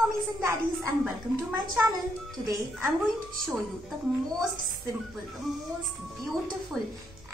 mommies and daddies and welcome to my channel. Today I'm going to show you the most simple, the most beautiful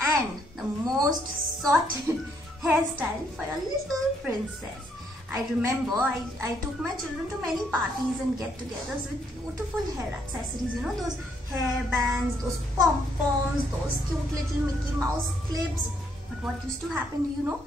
and the most sorted hairstyle for a little princess. I remember I, I took my children to many parties and get-togethers with beautiful hair accessories. You know those hair bands, those pom-poms, those cute little Mickey Mouse clips. But what used to happen, you know?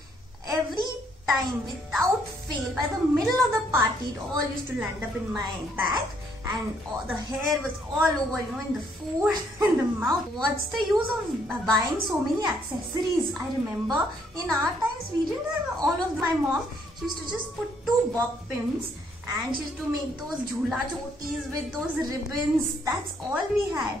Every time without fail. By the middle of the party it all used to land up in my bag and all the hair was all over you know in the food in the mouth. What's the use of buying so many accessories? I remember in our times we didn't have all of my mom. She used to just put two bob pins and she used to make those jhula chotis with those ribbons. That's all we had.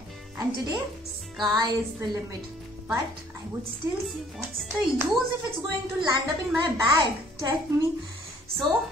And today sky is the limit but I would still say what's the use if it's going to land up in my bag? Tell me. So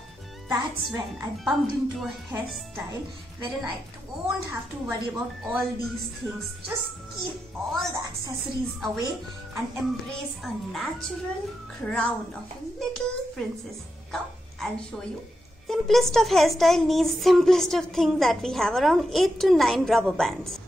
that's when I bumped into a hairstyle wherein I don't have to worry about all these things. Just keep all the accessories away and embrace a natural crown of a little princess. Come I'll show you. Simplest of hairstyle needs simplest of things that we have around 8 to 9 rubber bands.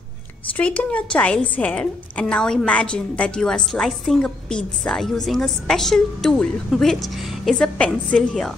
Straighten your child's hair and now imagine that you are slicing a pizza using a special tool which is a pencil here.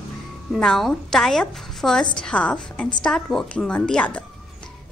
Now tie up first half and start working on the other.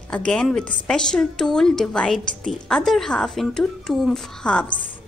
Again with a special tool divide the other half into two halves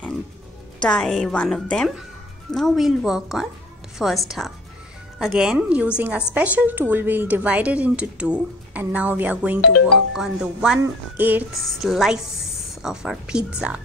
and tie one of them. Now we'll work on the first half. Again using a special tool we'll divide it into two and now we are going to work on the 1 8th slice of our pizza.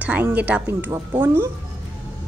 Tying it up into a pony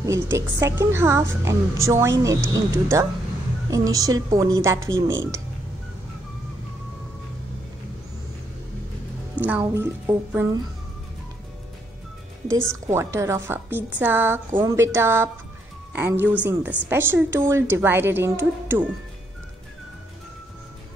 we'll take second half and join it into the initial pony that we made. Now we'll open this quarter of our pizza comb it up and using the special tool divide it into two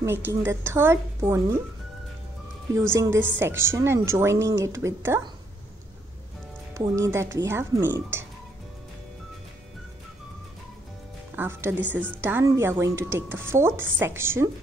making the third pony using this section and joining it with the pony that we have made. After this is done, we are going to take the fourth section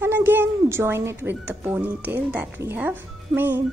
and again join it with the ponytail that we have made.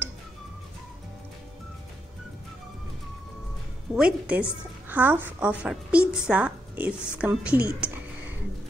With this, half of our pizza is complete.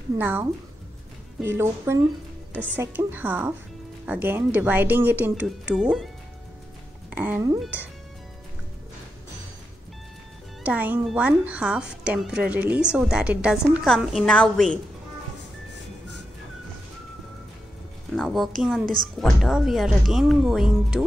Now we'll open the second half again dividing it into two and tying one half temporarily so that it doesn't come in our way now working on this quarter we are again going to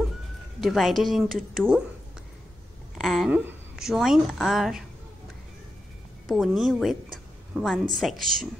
divide it into two and join our pony with one section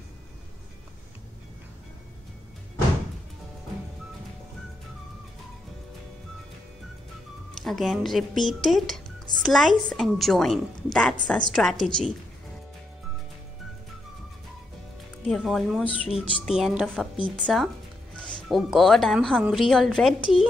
Again, repeat it, slice and join. That's our strategy. We have almost reached the end of our pizza. Oh God, I'm hungry already.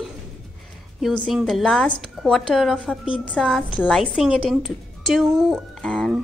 Using the last quarter of our pizza, slicing it into two and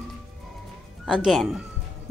again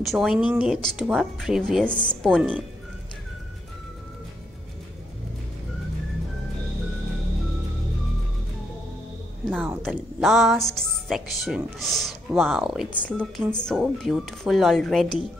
joining it to our previous pony. now the last section. Wow it's looking so beautiful already.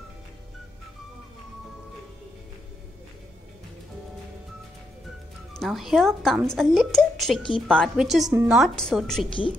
Now here comes a little tricky part which is not so tricky.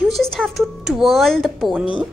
You just have to twirl the pony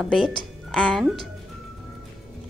a bit and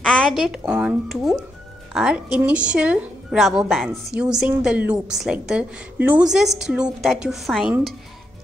add it on to our initial rubber bands using the loops like the loosest loop that you find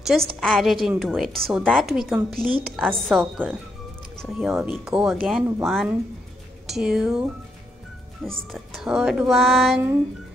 just add it into it so that we complete a circle. So here we go again. One two this is the third one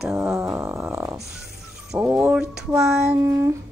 the fourth one.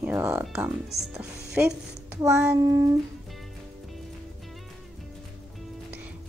Here comes the fifth one.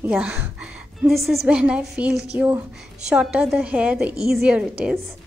Yeah this is when I feel you oh, shorter the hair the easier it is.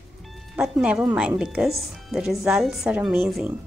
But never mind because the results are amazing.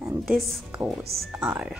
And this goes our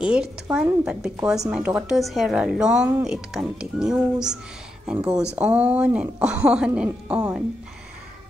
eighth one but because my daughter's hair are long it continues and goes on and on and on.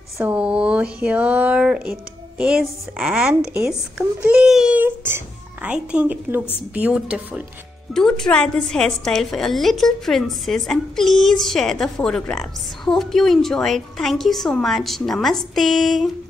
So here it is and is complete I think it looks beautiful do try this hairstyle for your little princess and please share the photographs. Hope you enjoyed. Thank you so much. Namaste.